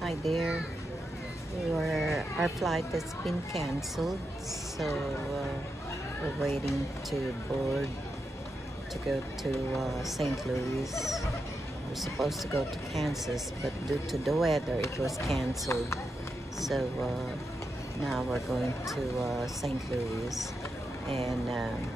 Hi there. We're, our flight has been canceled, so uh, we're waiting to board to go to uh, St. Louis. We're supposed to go to Kansas, but due to the weather, it was canceled. So uh, now we're going to uh, St. Louis, and um,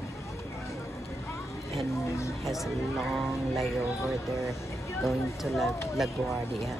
and has a long layover there going to La, LaGuardia.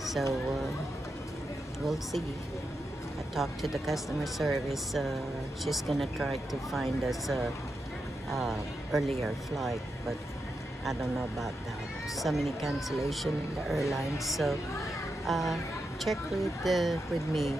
So uh, we'll see. I talked to the customer service. Uh, she's gonna try to find us a, a earlier flight, but I don't know about that. So many cancellation in the airlines. So uh, check with uh, with me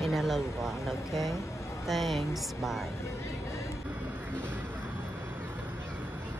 in a little while. Okay. Thanks. Bye.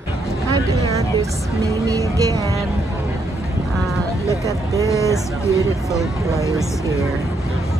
Hi there, is Mimi again. Uh, look at this beautiful place here.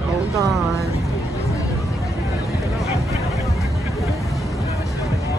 Hold on.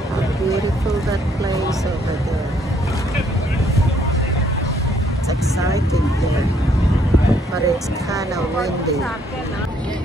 How beautiful that place over there. It's exciting here, but it's kind of windy.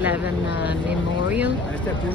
11 uh, Memorial.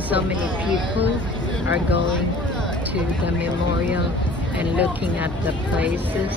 So many people are going to the memorial and looking at the places.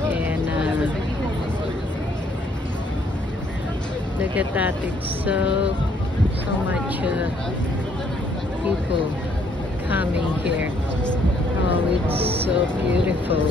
And uh, look at that, it's so, much uh, people coming here. Oh, it's so beautiful.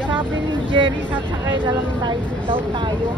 Sabi ni Jerry, sasakay na lang tayo daw tayo.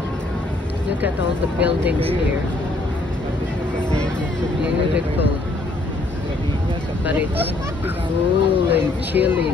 Look at all the buildings here. Beautiful. But it's cool and chilly.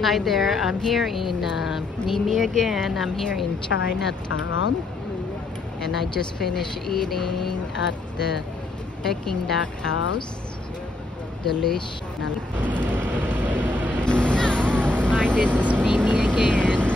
Hi there, I'm here in uh, Nimi again. I'm here in Chinatown. And I just finished eating at the Peking Duck House. Delicious. Hi, this is Mimi again.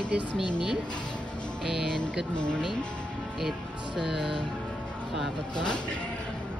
Hi, this is Mimi, and good morning. It's uh, 5 o'clock,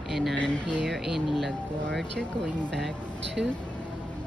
and I'm here in LaGuardia going back to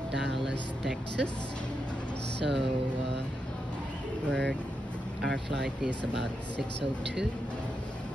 Dallas, Texas. So, uh, where our flight is about 6.02,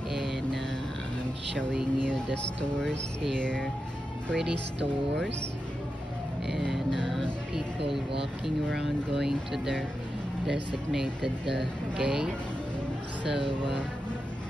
and uh, I'm showing you the stores here, pretty stores, and uh, people walking around going to their designated the gate. So uh,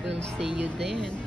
we'll see you then.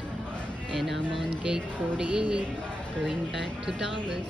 And I'm on gate 48 going back to Dallas.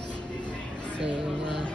So uh,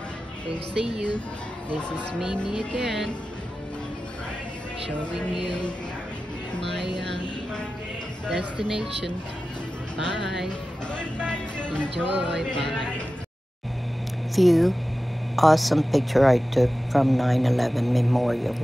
we'll see you. This is Mimi again showing you my uh, destination. Bye. Enjoy. Bye. View awesome picture I took from 9-11 Memorial.